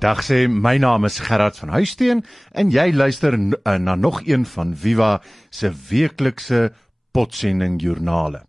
Dag sê my naam is Gerard van Huisteen en jy luister uh, na nog een van Viva se weeklikse potsending joernale.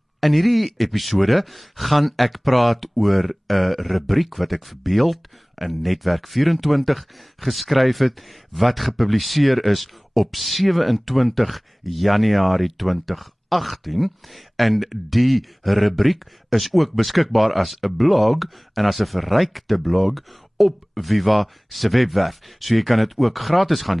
In hierdie episode gaan ek praat oor 'n rubriek wat ek verbeeld in Netwerk 24 geskryf het wat gepubliseer is op 27 Januarie 2018 en die rubriek is ook beskikbaar as 'n blog en as 'n verrykte blog op Viva se webwerf. So jy kan dit ook gratis gaan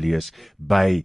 lees by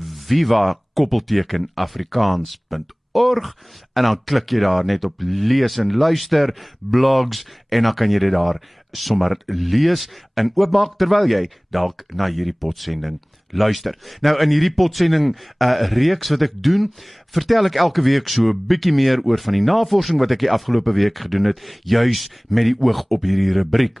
viva-afrikaans.org en dan klik jy daar net op lees en luister blogs en dan kan jy dit daar sommer lees en oopmaak terwyl jy dalk na hierdie potsending luister. Nou in hierdie potsending 'n uh, reeks wat ek doen, vertel ek elke week so 'n bietjie meer oor van die navorsing wat ek die afgelope week gedoen het, juis met die oog op hierdie rubriek.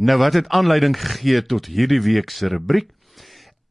Nou wat het aanleiding gegee tot hierdie week se rubriek?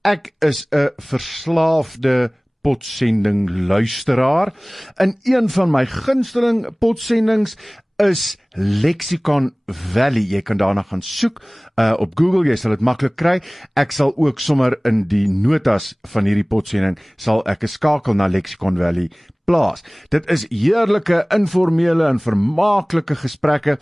Ek is 'n verslaafde potsending luisteraar. In een van my gunsteling potsendings is Lexicon Valley. Jy kan daarna gaan soek uh, op Google, jy sal dit maklik kry. Ek sal ook sommer in die notas van hierdie potsending sal ek 'n skakel na Lexicon Valley plaas. Dit is heerlike informele en vermaaklike gesprekke,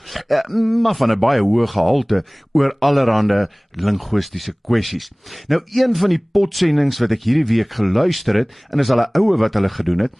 eh, maar van 'n baie hoë gehalte oor allerlei linguistiese kwessies. Nou een van die potsendings wat ek hierdie week geluister het, en is al 'n oue wat hulle gedoen het,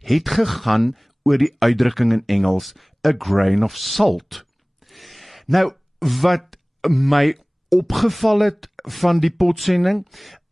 het gegaan oor die uitdrukking in Engels a grain of salt. Nou wat my opgeval het van die potsending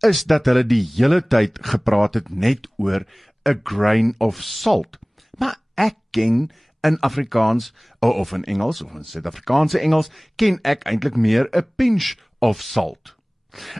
is dat hulle die hele tyd gepraat het net oor a grain of salt. Maar ek ken in Afrikaans of in Engels of in Suid-Afrikaanse Engels ken ek eintlik meer 'n pinch of salt.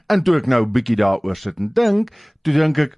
En toe ek nou 'n bietjie daaroor sit en dink, toe dink ek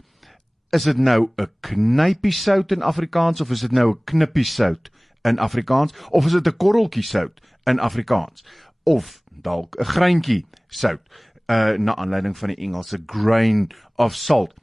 is dit nou 'n knypie sout in Afrikaans of is dit nou 'n knippie sout in Afrikaans of is dit 'n korreltjie sout in Afrikaans of dalk 'n greintjie sout uh na aanleiding van die Engelse grain of salt.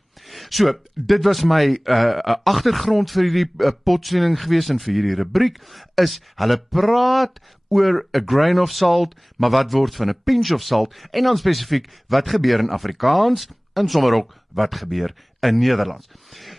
So, dit was my uh, agtergrond vir hierdie uh, potsending gewees en vir hierdie rubriek is hulle praat oor 'n grain of salt, maar wat word van 'n pinch of salt en dan spesifiek wat gebeur in Afrikaans en sommer ook wat gebeur in Nederlands.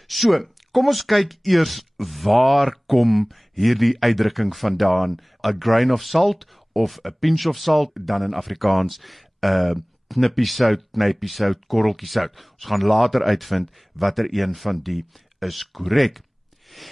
So, kom ons kyk eers waar kom hierdie uitdrukking vandaan? 'n grain of salt of 'n pinch of salt dan in Afrikaans 'n uh, knippie sout, knypie sout, korreltjie sout. Ons gaan later uitvind watter een van die is korrek.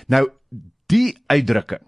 Nou die uitdrukking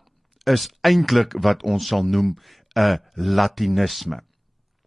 is eintlik wat ons sal noem 'n latinisme.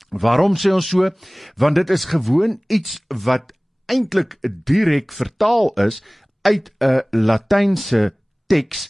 Waarom sê ons so? Want dit is gewoon iets wat eintlik direk vertaal is uit 'n latynse teks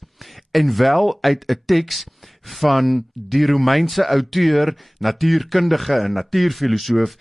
en wel uit 'n teks van die Romeinse outeur, natuurkundige en natuurfilosoof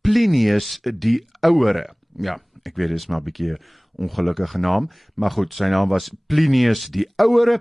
Plinius die Ouere. Ja, ek weet dit is maar 'n bietjie ongelukkige naam, maar goed, sy naam was Plinius die Ouere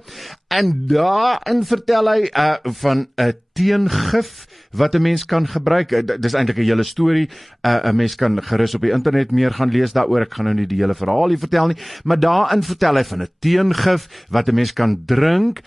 en daarin vertel hy uh, van 'n teengif wat 'n mens kan gebruik. Uh, dis eintlik 'n hele storie. Uh, 'n Mens kan gerus op die internet meer gaan lees daaroor. Ek gaan nou nie die hele verhaal hier vertel nie, maar daarin vertel hy van 'n teengif wat 'n mens kan drink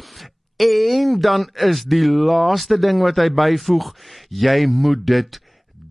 En dan is die laaste ding wat hy byvoeg, jy moet dit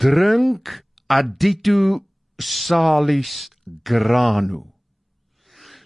drink additu salis granu.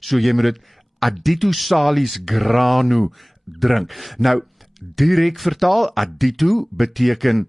So jy moet dit additu salis granu drink. Nou direk vertaal additu beteken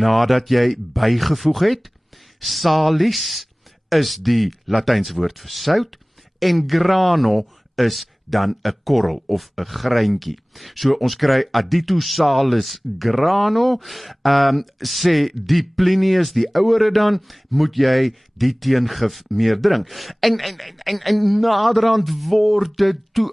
nadat jy bygevoeg het. Salis is die latynse woord vir sout en grano is dan 'n korrel of 'n greintjie. So ons kry Additu salis grano. Ehm um, sê die Plinius die ouere dan moet jy die teengif meer drink. En en en, en naderhand word dit toe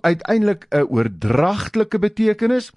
uiteindelik 'n oordragtelike betekenis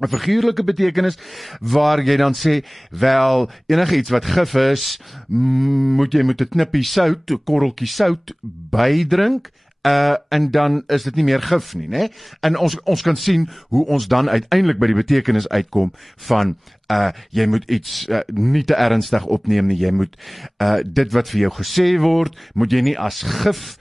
'n figuurlike betekenis waar jy dan sê wel enige iets wat gif is moet jy met 'n knippie sout, 'n korreltjie sout bydrink uh en dan is dit nie meer gif nie, né? En ons ons kan sien hoe ons dan uiteindelik by die betekenis uitkom van uh jy moet iets uh, nie te ernstig opneem nie. Jy moet uh dit wat vir jou gesê word, moet jy nie as gif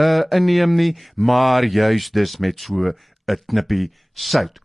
uh inneem nie, maar juis dis met so 'n knippie sout.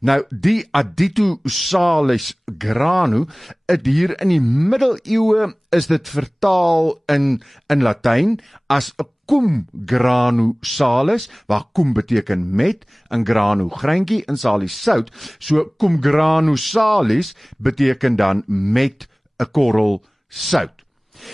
Nou die Adito salis granu, dit hier in die middeleeue is dit vertaal in in Latyn as cum granu salis, waar cum beteken met, en granu greintjie en salis sout. So cum granu salis beteken dan met 'n korrel sout.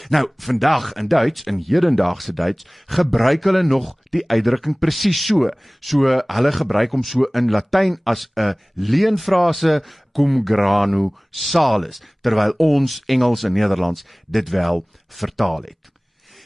Nou, vandag in Duits, in hedendaagse Duits, gebruik hulle nog die uitdrukking presies so. So hulle gebruik hom so in Latyn as 'n leenfrase cum granu salis, terwyl ons Engels en Nederlands dit wel vertaal het.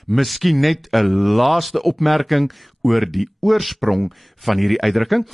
Miskien net 'n laaste opmerking oor die oorsprong van hierdie uitdrukking.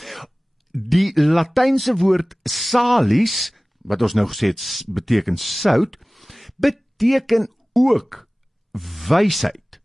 Die Latynse woord salis, wat ons nou gesê het beteken sout, beteken ook wysheid.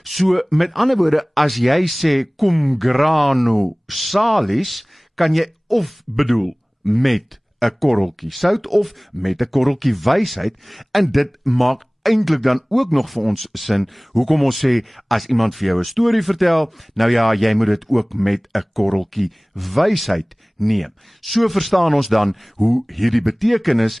So met ander woorde, as jy sê cum grano salis, kan jy of bedoel met 'n korreltjie sout of met 'n korreltjie wysheid en dit maak eintlik dan ook nog vir ons sin hoekom ons sê as iemand vir jou 'n storie vertel, nou ja, jy moet dit ook met 'n korreltjie wysheid neem. So verstaan ons dan hoe hierdie betekenis,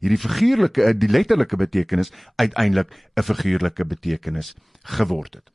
hierdie figuurlike, die letterlike betekenis uiteindelik 'n figuurlike betekenis geword het.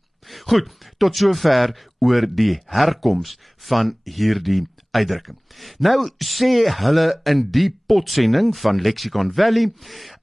Goed, tot sover oor die herkoms van hierdie uitdrukking. Nou sê hulle in die potsending van Lexicon Valley,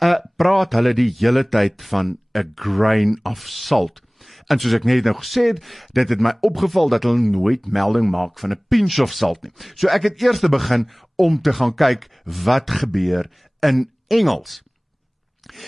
uh praat hulle die hele tyd van 'n grain of salt. En soos ek net nou gesê het, dit het my opgeval dat hulle nooit melding maak van 'n pinch of salt nie. So ek het eers te begin om te gaan kyk wat gebeur in Engels.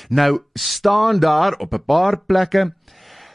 Nou staan daar op 'n paar plekke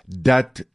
dat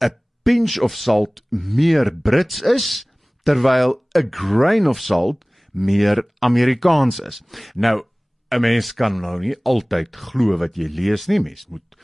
'n pinch of salt meer Brits is terwyl 'n grain of salt meer Amerikaans is. Nou 'n mens kan nou nie altyd glo wat jy lees nie, mens moet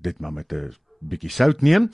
dit maar met 'n bietjie sout neem.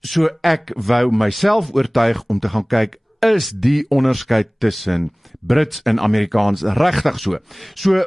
So ek wou myself oortuig om te gaan kyk is die onderskeid tussen Brits en Amerikaans regtig so. So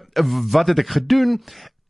wat het ek gedoen?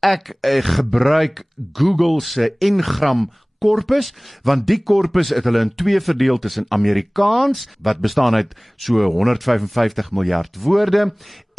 Ek uh, gebruik Google se Ngram korpus want die korpus het hulle in twee verdeel tussen Amerikaans wat bestaan uit so 155 miljard woorde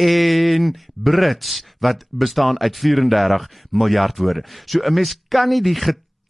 en Brits wat bestaan uit 34 miljard woorde. So 'n mens kan nie die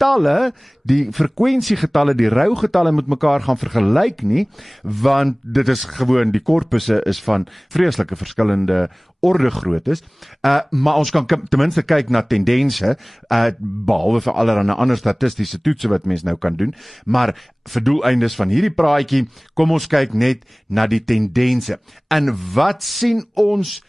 getalle, die frekwensiegetalle, die rou getalle met mekaar gaan vergelyk nie, want dit is gewoon die korpusse is van vreeslike verskillende orde grootes. Uh maar ons kan ten minste kyk na tendense, uh behalwe vir allerlei ander statistiese toetse wat mens nou kan doen, maar vir doeleindes van hierdie praatjie, kom ons kyk net na die tendense. En wat sien ons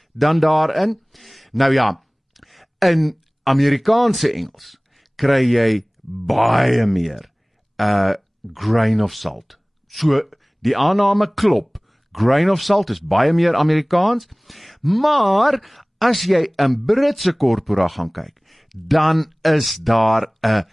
dan daarin? Nou ja, in Amerikaanse Engels kry jy baie meer 'n uh, grain of salt. So die aanname klop. Grain of salt is baie meer Amerikaans. Maar as jy 'n Britse korpora gaan kyk, dan is daar 'n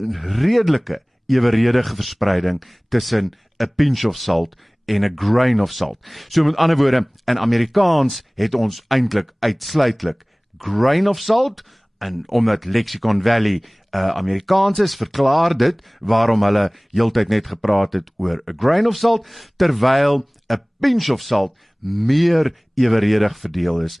redelike eweredige verspreiding tussen 'n pinch of salt en 'n grain of salt. So met ander woorde, in Amerikaans het ons eintlik uitsluitlik grain of salt en omdat Lexicon Valley uh, Amerikaans is, verklaar dit waarom hulle heeltyd net gepraat het oor 'n grain of salt terwyl 'n pinch of salt meer eweredig verdeel is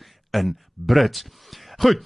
in Brits. Goed.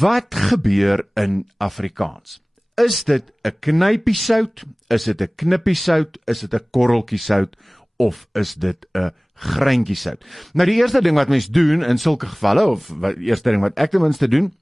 Wat gebeur in Afrikaans? Is dit 'n knypie sout? Is dit 'n knippie sout? Is dit 'n korreltjie sout of is dit 'n greintjie sout? Nou die eerste ding wat mens doen in sulke gevalle of wat eerste ding wat ek ten minste doen,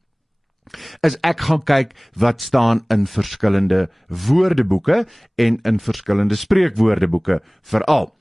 is ek gaan kyk wat staan in verskillende woordeboeke en in verskillende spreekwoordeboeke veral.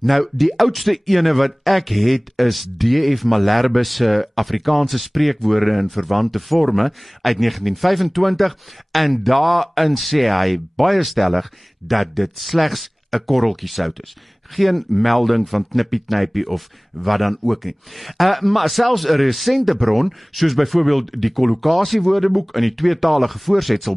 Nou die oudste ene wat ek het is DF Malherbe se Afrikaanse spreekwoorde in verwante forme uit 1925 en daarin sê hy baie stellig dat dit slegs 'n korreltjie sout is. Geen melding van knippie knypie of wat dan ook nie. Uh maar selfs 'n resente bron, soos byvoorbeeld die kollokasie woordeboek in die tweetalige voorsetsel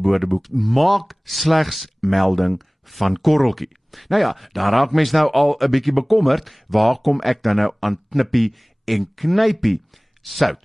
woordeboek, maak slegs melding van korreltjie. Nou ja, dan raak mens nou al 'n bietjie bekommerd, waar kom ek dan nou aan knippie en knypie sout?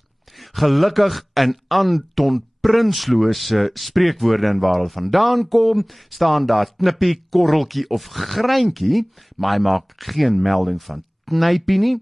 Gelukkig in Anton Prinsloo se spreekwoorde en waar hulle vandaan kom, staan daar knippie, korreltjie of greintjie, maar hy maak geen melding van knypie nie.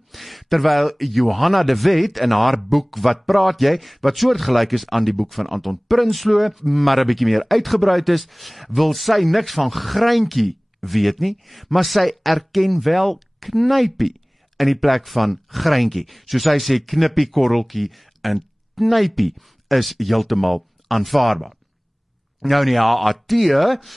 Terwyl Johanna de Wet in haar boek Wat praat jy, wat soortgelyk is aan die boek van Anton Prinsloo, maar 'n bietjie meer uitgebrei is, wil sy niks van greintjie weet nie, maar sy erken wel knypie in die plek van greintjie. So sy sê knippie korreltjie in knypie is heeltemal aanvaarbaar. Nou nee, AAT,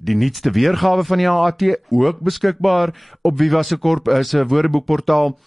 die nuutste weergawe van die AAT ook beskikbaar op Viva se korp is 'n woordeboekportaal.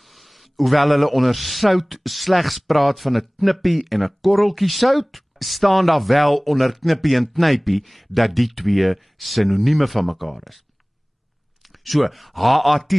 Hoewel hulle onder sout slegs praat van 'n knippie en 'n korreltjie sout, staan daar wel onder knippie en knypie dat die twee sinonieme van mekaar is. So HAT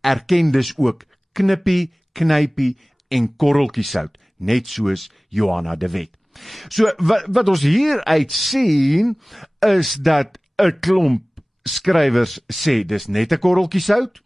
erken dus ook knippie, knypie en korreltjie sout, net soos Johanna de Wet. So wat wat ons hier uit sien is dat 'n klomp skrywers sê dis net 'n korreltjie sout.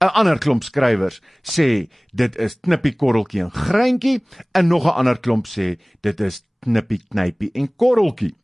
'n Ander klomp skrywers sê dit is knippie korreltjie en greintjie en nog 'n ander klomp sê dit is knippie knypie en korreltjie.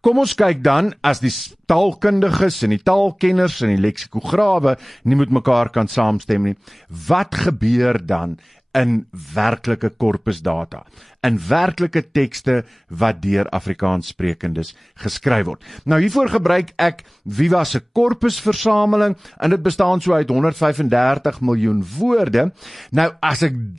Kom ons kyk dan as die taalkundiges en die taalkenners en die leksikograwe nie met mekaar kan saamstem nie. Wat gebeur dan in werklike korpusdata in werklike tekste wat deur Afrikaanssprekendes geskryf word. Nou hiervoor gebruik ek Viva se korpusversameling en dit bestaan so uit 135 miljoen woorde. Nou as ek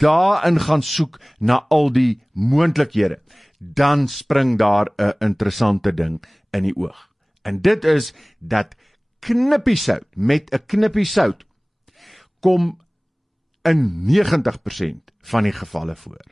daarin gaan soek na al die moontlikhede, dan spring daar 'n interessante ding in die oog. En dit is dat knippie sout met 'n knippie sout kom in 90% van die gevalle voor.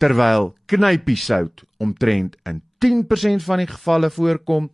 Terwyl knypie sout omtrent in 10% van die gevalle voorkom,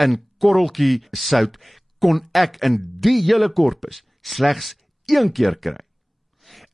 in korreltjie sout kon ek in die hele korpus slegs een keer kry.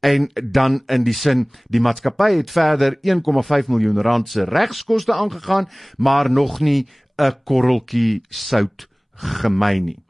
En dan in die sin die maatskappy het verder 1,5 miljoen rand se regskoste aangegaan, maar nog nie 'n korreltjie sout gemeen nie.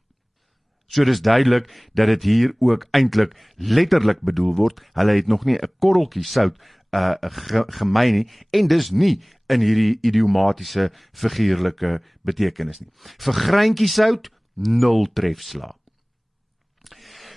So dis duidelik dat dit hier ook eintlik letterlik bedoel word. Hulle het nog nie 'n korreltjie sout uh ge, gemeen nie en dis nie in hierdie idiomatiese figuurlike betekenis nie. Vir greintjie sout nul trefsla.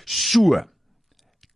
So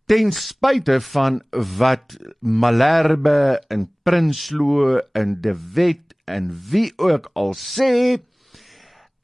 ten spyte van wat Malherbe en Prinsloo en De Wet en wie ook al sê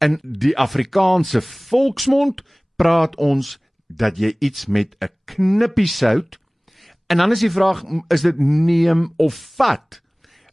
in die Afrikaanse volksmond praat ons dat jy iets met 'n knippie sout en dan is die vraag is dit neem of vat?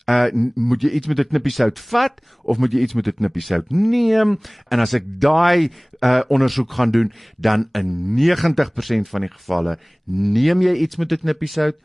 Uh moet jy iets met 'n knippie sout vat of moet jy iets met 'n knippie sout neem? En as ek daai uh ondersoek gaan doen, dan in 90% van die gevalle neem jy iets met 'n knippie sout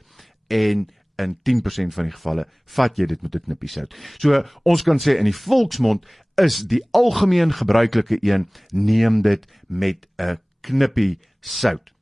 en in 10% van die gevalle vat jy dit met 'n knippie sout. So ons kan sê in die volksmond is die algemeen gebruikelike een neem dit met 'n knippie sout.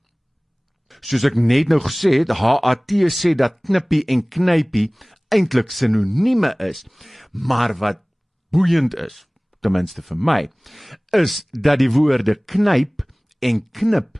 Soos ek net nou gesê het, HAT sê dat knippie en knypie eintlik sinonieme is, maar wat boeiend is, ten minste vir my, is dat die woorde knyp en knip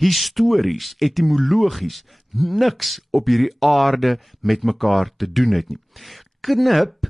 histories, etimologies niks op hierdie aarde met mekaar te doen het nie. Knip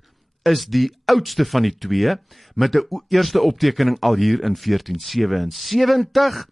is die oudste van die twee met 'n eerste optekening al hier in 1477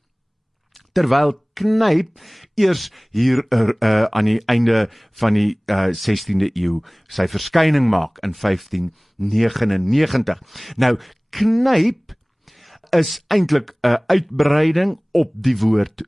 terwyl knyp eers hier uh, uh, aan die einde van die uh, 16de eeu sy verskyning maak in 1599. Nou knyp is eintlik 'n uitbreiding op die woord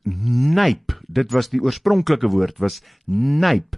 nyp. Dit was die oorspronklike woord was nyp.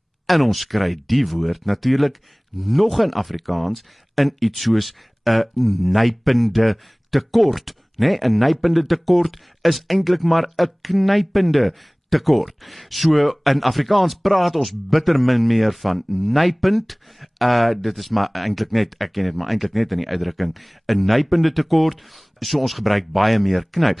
En ons kry die woord natuurlik nog in Afrikaans in iets soos 'n nypende tekort, né? Nee, 'n nypende tekort is eintlik maar 'n knypende tekort. So in Afrikaans praat ons bitter min meer van nypend. Uh dit is maar eintlik net ek ken dit maar eintlik net in die uitdrukking 'n nypende tekort. So ons gebruik baie meer knyp.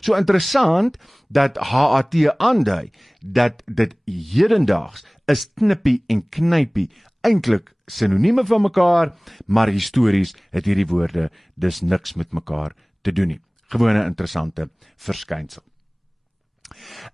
So interessant dat HAT aandui dat dit hedendaags is knippie en knypie eintlik sinonieme van mekaar, maar histories het hierdie woorde dus niks met mekaar te doen nie. Gewone interessante verskynsel.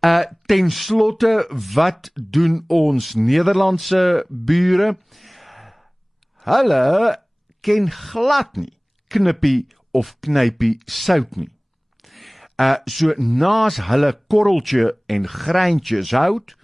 Uh ten slotte wat doen ons Nederlandse bure? Hulle ken glad nie knippie of knypie sout nie. Uh so naas hulle korreltjie en greintjie sout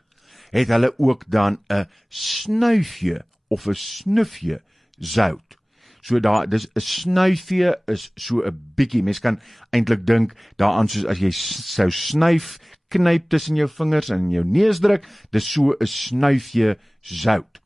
het hulle ook dan 'n snuifie of 'n snufie sout. So daar dis 'n snuifie is so 'n bietjie. Mens kan eintlik dink daaraan soos as jy sou snuif, knyp tussen jou vingers en jou neus druk, dis so 'n snuifie sout.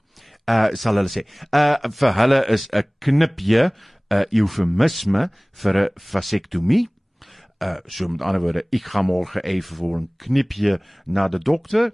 Uh sal hulle sê. Uh vir hulle is 'n knipjie 'n eufemisme vir 'n vasektomie. Uh so met ander woorde, ek gaan môre effe vir 'n knipjie na die dokter.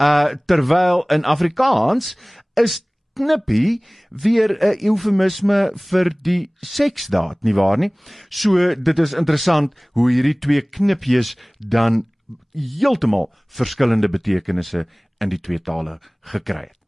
Uh terwyl in Afrikaans is knippie weer 'n eufemisme vir die seksdaad, nie waar nie? So dit is interessant hoe hierdie twee knipjies dan heeltemal verskillende betekenisse in die twee tale gekry het.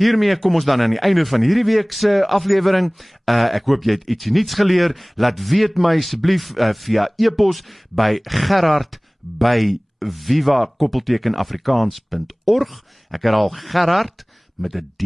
Hiermee kom ons dan aan die einde van hierdie week se aflewering. Uh ek hoop jy het iets nuuts geleer. Laat weet my asseblief uh, via e-pos by gerard by viva-afrikaans.org. Ek herhaal gerard met 'n d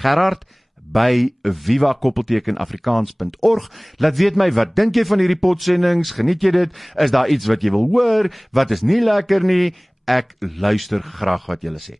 gerard by viva-afrikaans.org. Laat weet my wat dink jy van hierdie potsendings? Geniet jy dit? Is daar iets wat jy wil hoor? Wat is nie lekker nie? Ek luister graag wat julle sê.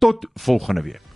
Tot volgende week.